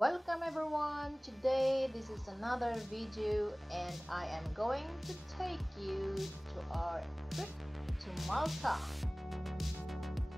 Welcome everyone! Today this is another video and I am going to take you to our trip to Malta.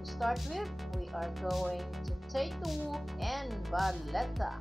To start with, we are going to take a walk in Valletta.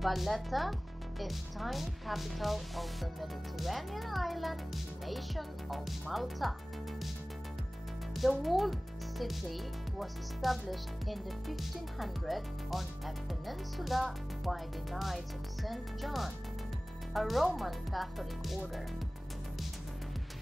Valletta is tiny capital of the Mediterranean island nation of Malta. The walled city was established in the 1500 on a peninsula by the Knights of St. John, a Roman Catholic order.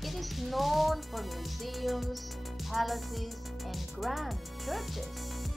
It is known for museums, palaces, and grand churches.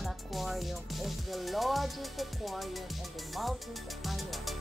National Aquarium is the largest aquarium in the Maltese Islands.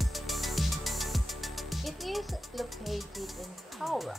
It is located in Qawra,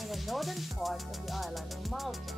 in the northern part of the island of Malta,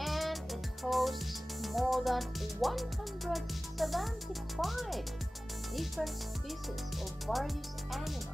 and it hosts more than 175 different species of various animals,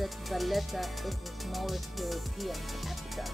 that Valletta is the smallest European capital?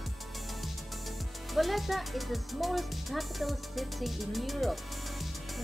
Valletta is the smallest capital city in Europe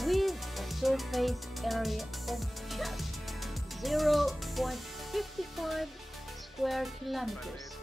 with a surface area of just 0.55 square kilometers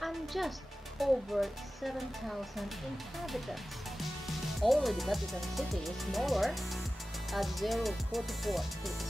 and just over 7,000 inhabitants. Only the Vatican City is smaller at 0.44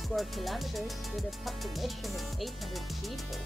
square kilometers with a population of 800 people.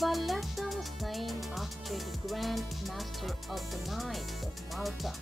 Valletta was named after the Grand Master of the Knights of Malta.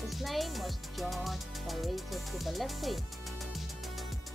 His name was John de Valletti,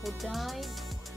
who died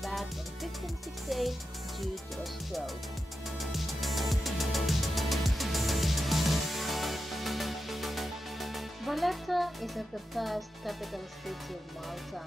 back in 1568 due to a stroke. Valletta isn't the first capital city of Malta,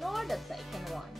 nor the second one.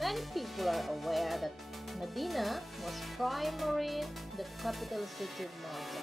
Many people are aware that Medina was primarily the capital city of Malta.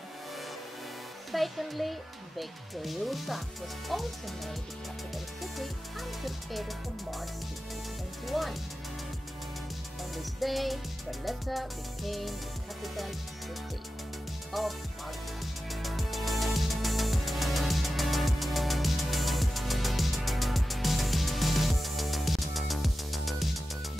Secondly, Vittoriosa was also made the capital city until 8th of March 1621. On this day, Valletta became the capital city of Malta.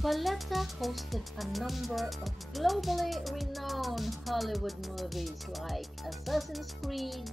Valletta hosted a number of globally renowned Hollywood movies like Assassin's Creed,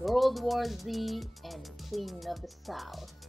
World War Z, and Queen of the South.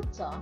Malta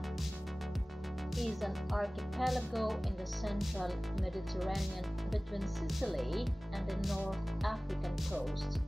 is an archipelago in the central Mediterranean between Sicily and the North African coast.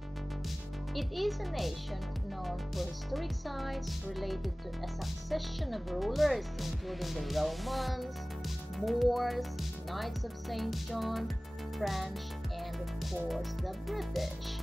It is a nation known for historic sites related to a succession of rulers including the Romans, Moors, Knights of St. John, French, and of course the British.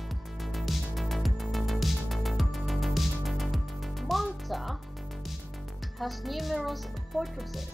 Has numerous fortresses,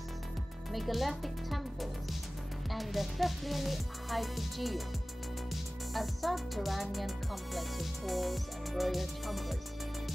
megalithic temples, and the Saflieni Hypogeum, a subterranean complex of halls and burial chambers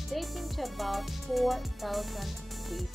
dating to about 4000 BC.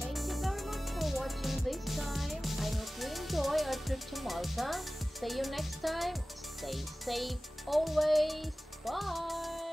Thank you very much for watching this time. I hope you enjoy our trip to Malta. See you next time. Stay safe always. Bye.